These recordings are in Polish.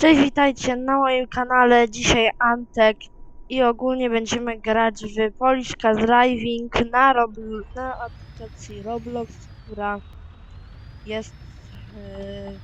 Cześć, witajcie na moim kanale. Dzisiaj Antek i ogólnie będziemy grać w Polish Car Driving na, Robl na aplikacji Roblox, która jest yy,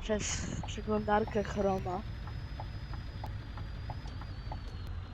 przez przeglądarkę Chroma.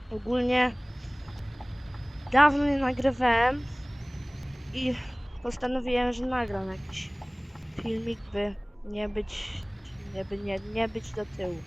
Ogólnie dawno nie nagrywałem i postanowiłem, że nagram jakiś filmik, by nie być nie, by nie, nie być do tyłu.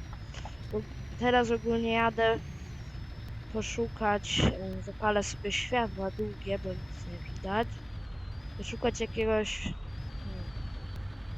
Bo teraz ogólnie jadę poszukać, zapalę sobie światła długie, bo nic nie widać. Poszukać jakiegoś, hmm,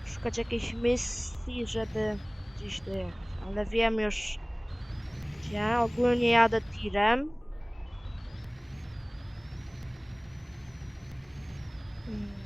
szukać jakiejś misji, żeby gdzieś dojechać. Ale wiem już gdzie. Ogólnie jadę tirem. Hmm.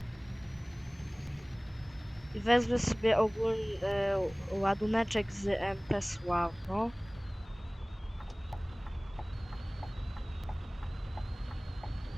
Wezmę sobie ogólnie e, ładuneczek z MP Sławno.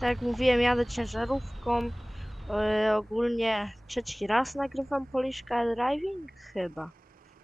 Tak jak mówiłem, jadę ciężarówką. E, ogólnie trzeci raz nagrywam Polish Car Driving? Chyba.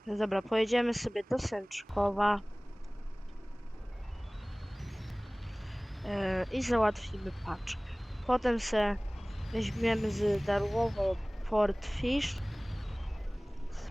No dobra, pojedziemy sobie do Sęczkowa. E, I załatwimy paczkę. Potem se weźmiemy z Darłowo Port Fish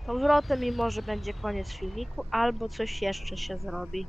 powrotem i może będzie koniec filmiku, albo coś jeszcze się zrobi.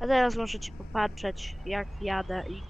A teraz możecie popatrzeć, jak jadę i...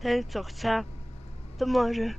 Ten, co chce, to może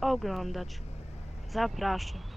oglądać. Zapraszam.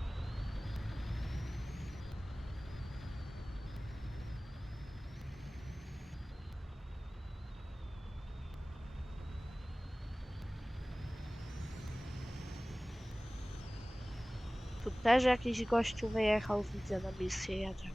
Też jakiś gościu wyjechał, widzę na misję jedzie.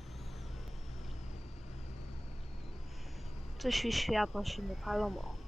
Coś mi światła się nie palą. O.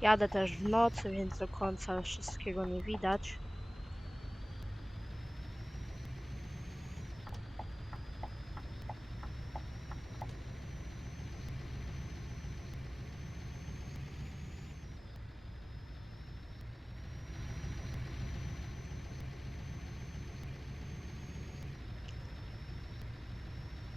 Jadę też w nocy, więc do końca wszystkiego nie widać.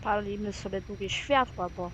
Palimy sobie długie światła, bo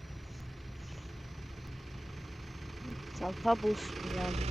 autobus jadę.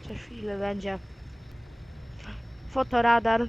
Co chwilę będzie fotoradar.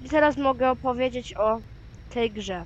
I teraz mogę opowiedzieć o tej grze.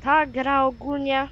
Ta gra ogólnie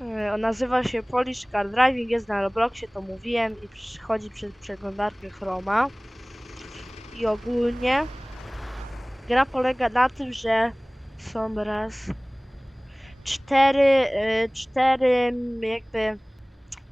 e, nazywa się Polish Car Driving, jest na Robloxie, to mówiłem i przychodzi przez przeglądarkę Chroma. I ogólnie gra polega na tym, że są raz cztery, e, cztery jakby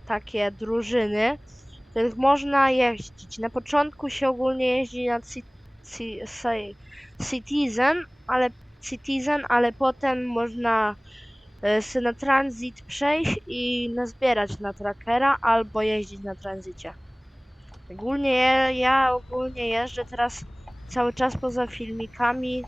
takie drużyny, w których można jeździć. Na początku się ogólnie jeździ na ci, ci, ci, Citizen, ale Citizen, ale potem można sobie na transit przejść i nazbierać na trackera albo jeździć na tranzycie. Ogólnie ja ogólnie jeżdżę teraz cały czas poza filmikami.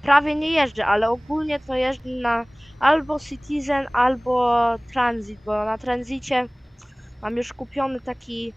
Prawie nie jeżdżę, ale ogólnie to jeżdżę na albo Citizen, albo Transit, bo na Transicie mam już kupiony taki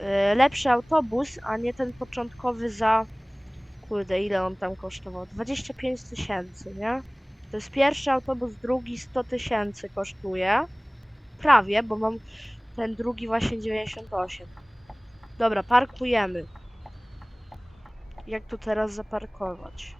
y, lepszy autobus, a nie ten początkowy za kurde, ile on tam kosztował? 25 tysięcy, nie? To jest pierwszy autobus, drugi 100 tysięcy kosztuje. Prawie, bo mam ten drugi właśnie 98. Dobra, parkujemy. Jak tu teraz zaparkować?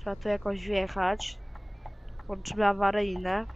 Trzeba tu jakoś wjechać. Łączymy awaryjne.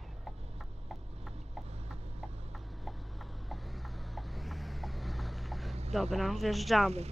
Dobra, wjeżdżamy.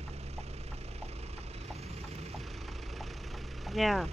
Nie.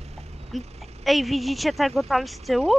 Ej, widzicie tego tam z tyłu?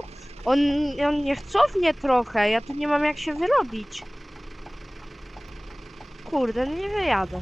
On, on niech cofnie trochę, ja tu nie mam jak się wyrobić. Kurde, nie wyjadę.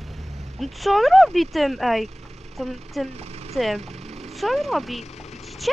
No Co on robi tym, ej? Tym, tym, tym. Co on robi? Widzicie?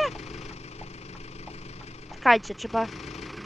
Czekajcie, trzeba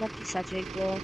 napisać jego...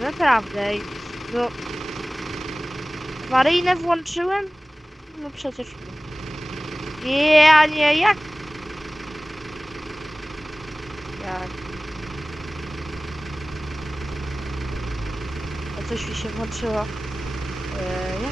Naprawdę, no... Awaryjne włączyłem? No przecież... Nie, jak... Jak... A coś mi się włączyło. Eee?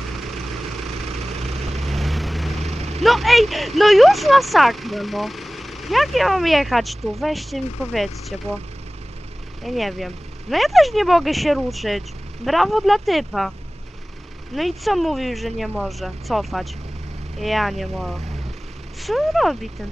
No ej, no już masakra, no. Jak ja mam jechać tu? Weźcie mi powiedzcie, bo... Ja nie wiem. No ja też nie mogę się ruszyć. Brawo dla typa. No i co mówił, że nie może cofać? Ja nie mogę. Co robi ten?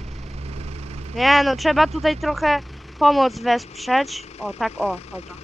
Nie no, trzeba tutaj trochę pomoc wesprzeć. O, tak, o, dobra.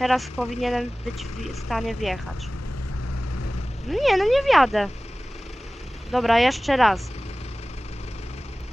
Teraz powinienem być w stanie wjechać. No nie, no nie wjadę. Dobra, jeszcze raz.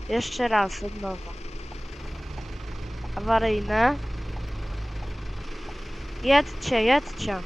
Jeszcze raz, od nowa. Awaryjne. Jedźcie, jedźcie.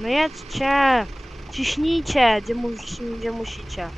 No jedźcie. Ciśnijcie, gdzie, mus gdzie musicie.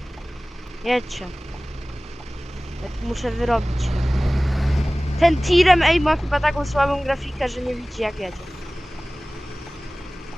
Jedźcie. Ja muszę wyrobić. Ten tirem, ej, ma chyba taką słabą grafikę, że nie widzi jak jedzie.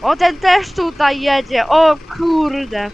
O, ten też tutaj jedzie. O kurde.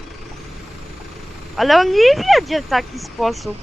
Ale on nie jedzie w taki sposób.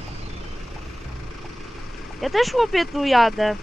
Ja też chłopie tu jadę.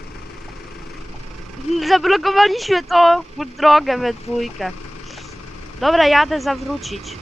Zablokowaliśmy to drogę we dwójkę. Dobra, jadę zawrócić.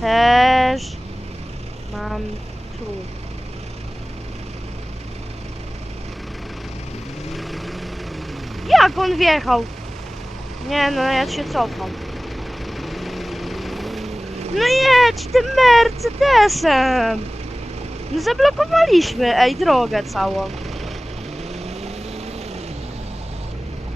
Też mam tu. Jak on wjechał? Nie no, ja się cofam. No jedź tym Mercedesem! No zablokowaliśmy, ej, drogę całą.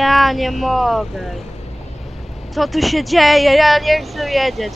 Ja nie mogę. Co tu się dzieje? Ja nie chcę wiedzieć.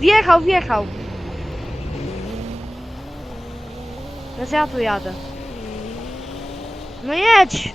Wjechał, wjechał. Więc ja tu jadę. No jedź!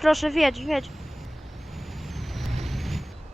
Proszę wiedź, wiedź.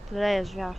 Tyle jest wiatr.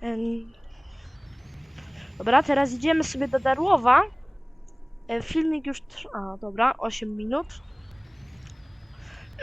Em, Dobra, teraz idziemy sobie do Darłowa. E, Filmik już trwa, dobra, 8 minut.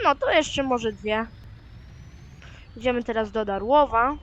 No to jeszcze może dwie. Idziemy teraz do Darłowa.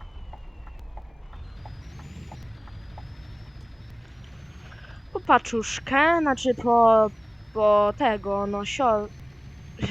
Po paczuszkę, znaczy po, po tego, no sio,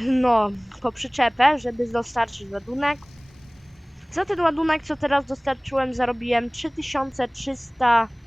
no, po przyczepę, żeby dostarczyć ładunek. Za ten ładunek, co teraz dostarczyłem, zarobiłem 3300 y,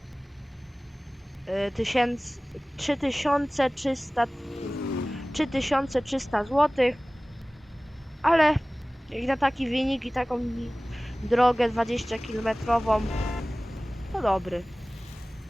tysięcy 3300 3300 zł ale jak na taki wynik i taką drogę 20 kilometrową to dobry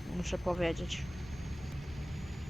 muszę powiedzieć.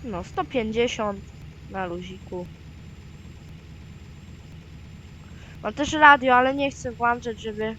No 150 na luziku. Mam też radio, ale nie chcę włączać, żeby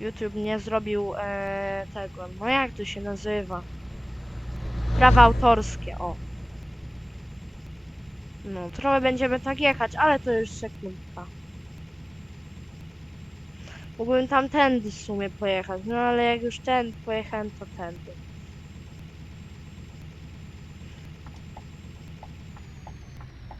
YouTube nie zrobił e, tego, no jak to się nazywa prawa autorskie, o no, trochę będziemy tak jechać, ale to już sekundka. Mógłbym tamtędy w sumie pojechać, no ale jak już ten pojechałem, to tędy.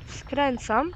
Skręcam.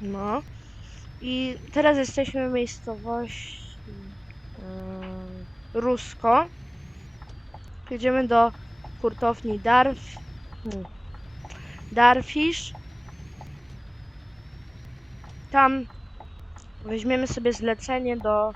No. I teraz jesteśmy w miejscowości Rusko. Jedziemy do hurtowni Darf... Darfish. Tam weźmiemy sobie zlecenie do...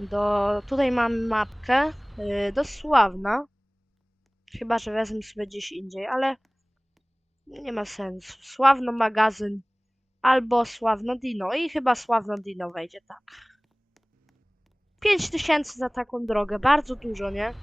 do... Tutaj mamy mapkę. Yy, do Sławna. Chyba, że wezmę sobie gdzieś indziej, ale nie ma sensu. Sławno magazyn albo Sławno Dino. I chyba Sławno Dino wejdzie, tak. 5 tysięcy za taką drogę, bardzo dużo, nie?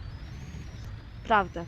Prawda.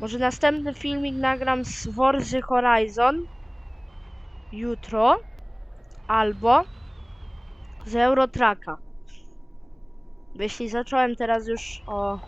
Może następny filmik nagram z Forzy Horizon jutro albo z Eurotraka. Jeśli zacząłem teraz już o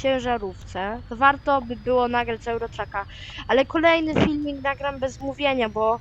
ciężarówce, to warto by było nagrać z Eurotraka. Ale kolejny filmik nagram bez mówienia, bo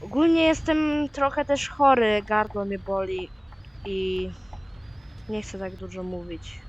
ogólnie jestem trochę też chory, gardło mnie boli i nie chcę tak dużo mówić.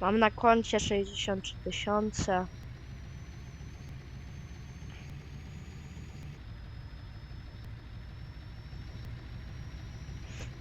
Mam na koncie 63 tysiące.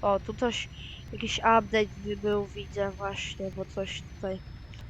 O, tu coś, jakiś update by był, widzę właśnie, bo coś tutaj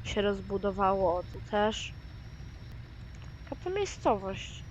się rozbudowało. O, tu też. Jaka to miejscowość?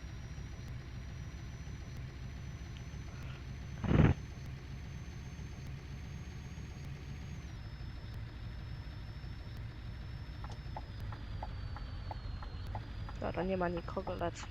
Dobra, nie ma nikogo, lecę.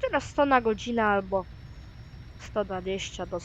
Teraz 100 na godzinę albo 120 do.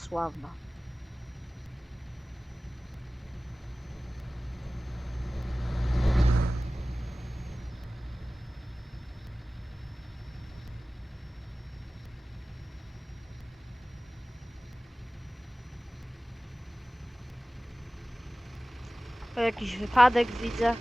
To jakiś wypadek widzę.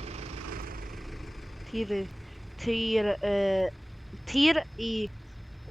Tiry, tir, y, tir i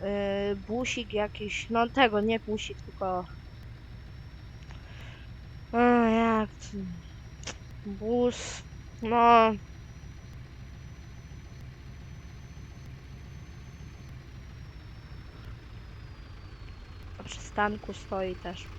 y, busik jakiś, no tego, nie busik, tylko a, jak bus, no na przystanku stoi też.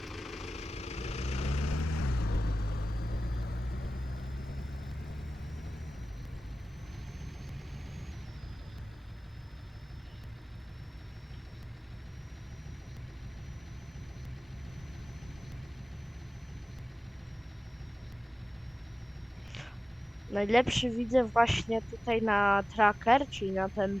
Najlepszy widzę właśnie tutaj na tracker, czyli na ten,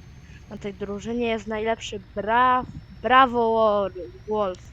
na tej drużynie jest najlepszy Bra Bravo Wol- Wolf.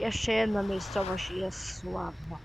Jeszcze jedna miejscowość jest sławna.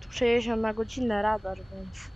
Tu 60 na godzinę radar, więc...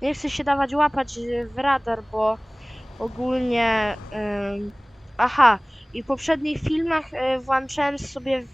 Nie chcę się dawać łapać y, w radar, bo ogólnie. ym, aha, i w poprzednich filmach y, włączałem sobie,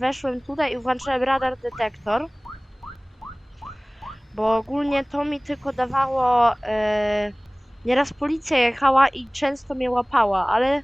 weszłem tutaj i włączyłem radar detektor. Bo ogólnie to mi tylko dawało. y, nieraz policja jechała i często mnie łapała, ale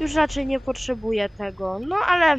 już raczej nie potrzebuję tego. No ale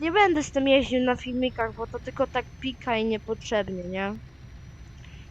nie będę z tym jeździł na filmikach, bo to tylko tak pika i niepotrzebnie, nie?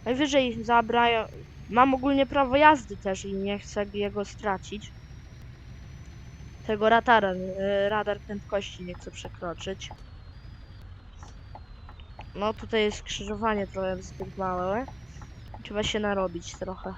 Najwyżej zabrają. Mam ogólnie prawo jazdy też i nie chcę jego stracić. Tego radara, y, radar prędkości nie chcę przekroczyć. No tutaj jest skrzyżowanie trochę zbyt małe. Trzeba się narobić trochę.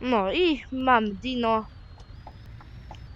No i mam Dino.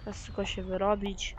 Teraz tylko się wyrobić.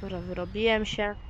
Dobra, wyrobiłem się.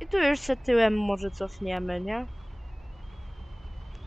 I tu już se tyłem może cofniemy, nie?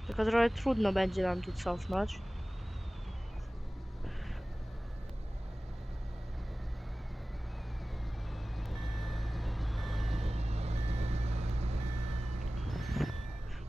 Tylko trochę trudno będzie nam tu cofnąć.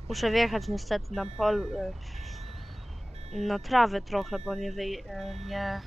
Muszę wjechać niestety na pol... y, na trawę trochę, bo nie wy... y, nie...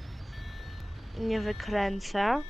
nie wykręcę.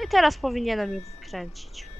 No i teraz powinienem już wykręcić.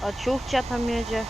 O, ciuchcia tam jedzie.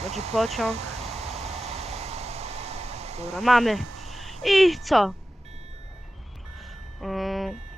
Znaczy pociąg. Dobra, mamy. I co? Mm.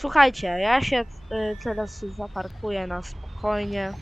Słuchajcie, ja się y, teraz zaparkuję na spokojnie.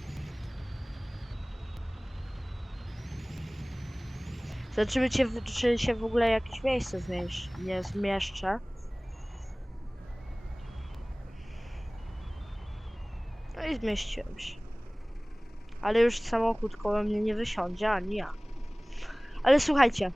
Zobaczymy, czy, czy się w ogóle jakieś miejsce zmieś nie zmieszczę. No i zmieściłem się. Ale już samochód koło mnie nie wysiądzie, ani ja. Ale słuchajcie,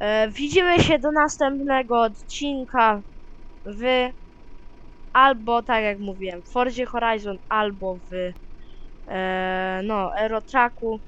e, widzimy się do następnego odcinka w albo tak jak mówiłem, w Forzie Horizon, albo w e, no, Aerotracku,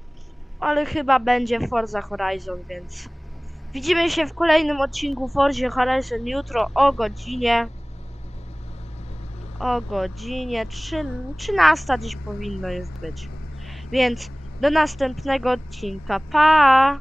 ale chyba będzie Forza Horizon, więc widzimy się w kolejnym odcinku Forzie Horizon jutro o godzinie o godzinie 3, 13 dziś powinno już być. Więc do następnego odcinka. Pa!